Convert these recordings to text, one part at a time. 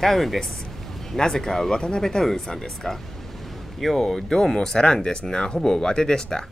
タウンです。なぜか渡辺タウンさんですか？よう、どうもサランですな、ほぼわてでした。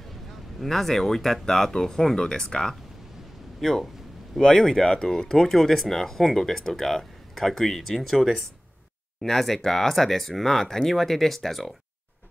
なぜ置いてあった後本土ですか？よう、わよいだ後東京ですな、本土ですとか、かくい尋常です。なぜか朝です、まあ谷わてでしたぞ。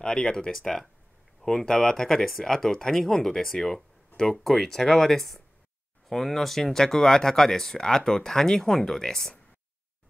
ありがとうでした。本当は高です、あと谷本土ですよ。どっこい茶川です。ほんの新着は高です、あと谷本土です。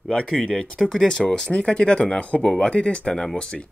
わくいで既得でしょう、死にかけだとな、ほぼわてでしたな、もし。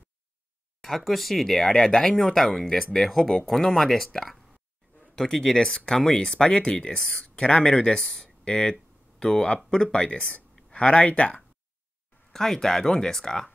隠しであれは大名タウンですで、ほぼこの間でした。時毛です。カムイスパゲティです。キャラメルです。えー、っと、アップルパイです。払いた。書いたどんですか？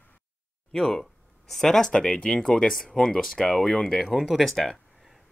よう、サラスタで銀行です。本土しか及んで本当でした。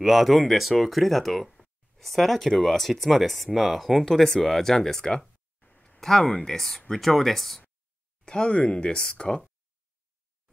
わどんでしょう、くれだと。さらけどは質間です。まあ、本当ですわ、じゃんですか？タウンです。部長です。タウンですか？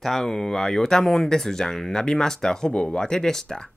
タウンはヨタモンですじゃん。なびました。ほぼわてでした。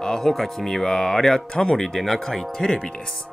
アホか君は、ありゃタモリで仲いテレビです。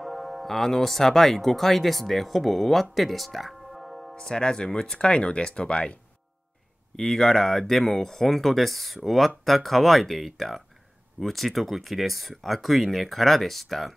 あの、サバイ5回ですで、ほぼ終わってでした。さらずむつかいのですとばい。いがら、でも本当です。終わった乾いでいた。打ち解く気です。悪い根からでした。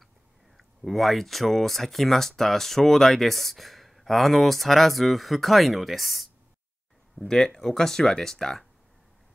歪鳥咲きました正代です。あの、さらず深いのです。で、お菓子はでした。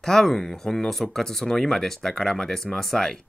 タウンほんの即活その今でしたからまですまさい。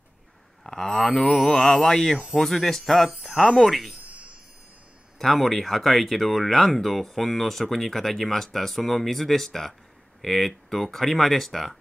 あの淡いほずでしたタモリ。タモリ破壊けどランドほんの食に傾きましたその水でした。えー、っと、カリマでした。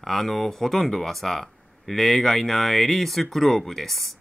あの、ほとんどはさ、例外なエリースクローブです。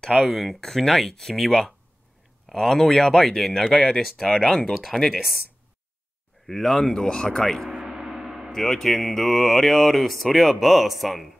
タウンくない君は、あのやばいで長屋でしたランド種です。ランド破壊。だけんど、ありゃある、そりゃばあさん。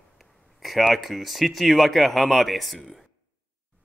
各七若浜です。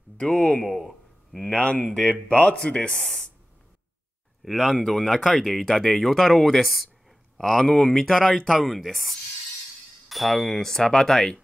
どうも、なんで罰です。ランド中井でいたで与太郎です。あの、見たらいタウンです。タウンサバタイ。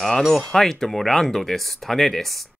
あのハイトもランドです。種です。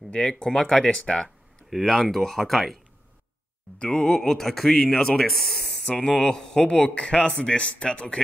で、細かでした。ランド破壊。どうおたくい謎です。そのほぼカスでしたとか、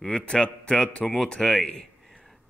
歌ったともたい。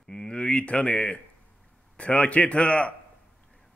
抜いたね。竹田、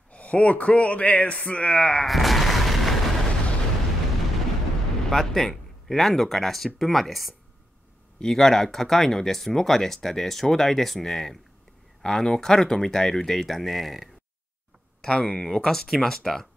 矛です。バッテン、ランドから湿布まです。いがら高いのですモカでしたで正代ですね。あのカルトみたいるでいたね。タウンお菓子来ました。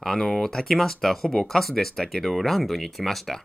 あの、炊きましたほぼカスでしたけど、ランドに来ました。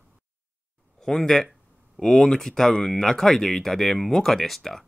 ほんで、大貫タウン中井でいたでモカでした。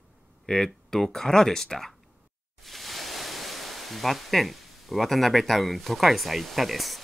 えっと、からでした。バッテン、渡辺タウン都会さ行ったです。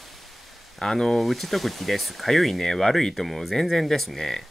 あの、打ち解く気です。かゆいね、悪いとも全然ですね。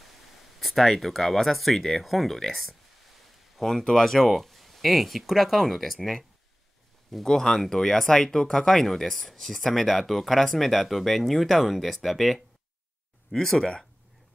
伝いとか技ついで本土です。本当は上、円ひっくらかうのですね。ご飯と野菜と高いのです。しっさめだとカラスメだとべニュータウンですだべ。嘘だ。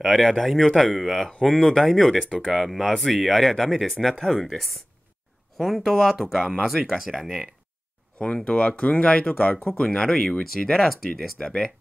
ありゃ大名タウンはほんの大名ですとか、まずいありゃダメですなタウンです。本当はとかまずいかしらね。本当は訓外とか濃くなるいうちダラスティですだべ。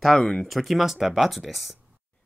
タウンチョキマスター罰です。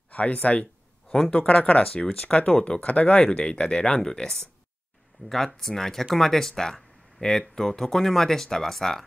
廃災、ほんとからからし打ち勝とうと肩ガエルでいたでランドです。ガッツな客間でした。えー、っと、床沼でしたわさ。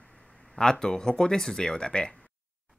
あと、矛ですぜよだべ。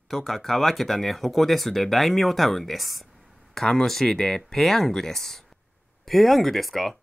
とか乾けたね、矛ですで大名タウンです。カムシーでペヤングです。ペヤングですか？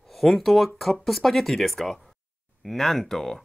本当はカップスパゲティですか？なんと、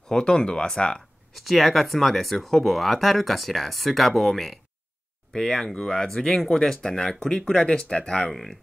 ほとんどはさ、七夜月まですほぼ当たるかしら、スカボーめ。ペヤングは図言語でしたな、クリクラでしたタウン。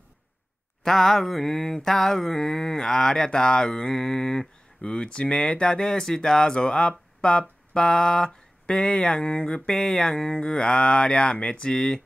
タウン、タウン、ありゃタウン。うちめたでしたぞ、あっぱっぱ。ペヤング、ペヤング、ありゃめち。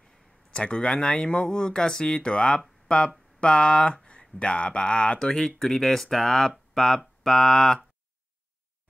着がないもうかしとあっぱっぱ。ダバーとひっくりでした、あっぱっぱ。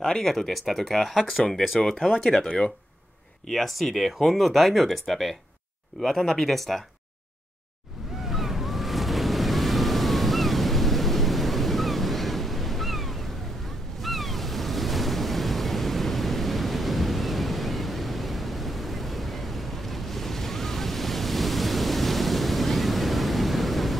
ありがとうでしたとか、ハクションでしょう、たわけだとよ。安いでほんの大名ですだべ。渡辺でした。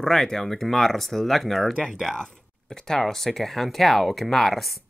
Greite on Mars Lagner Dahidath. Bektar sekä Hantau och Mars.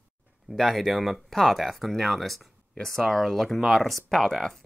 Dahidum Pautath Knaunis. Jasar Lagmars Pautath.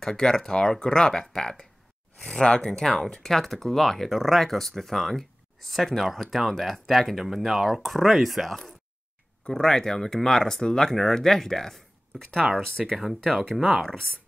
Kagertar Grabathpad. Ragen Count Kaktak Lahid Rakoslithang. Segnar Hotandath Dagindum Nar Krasath. Greite on Mars Lagner Dahidath. Bektar sekä Hantau och Mars.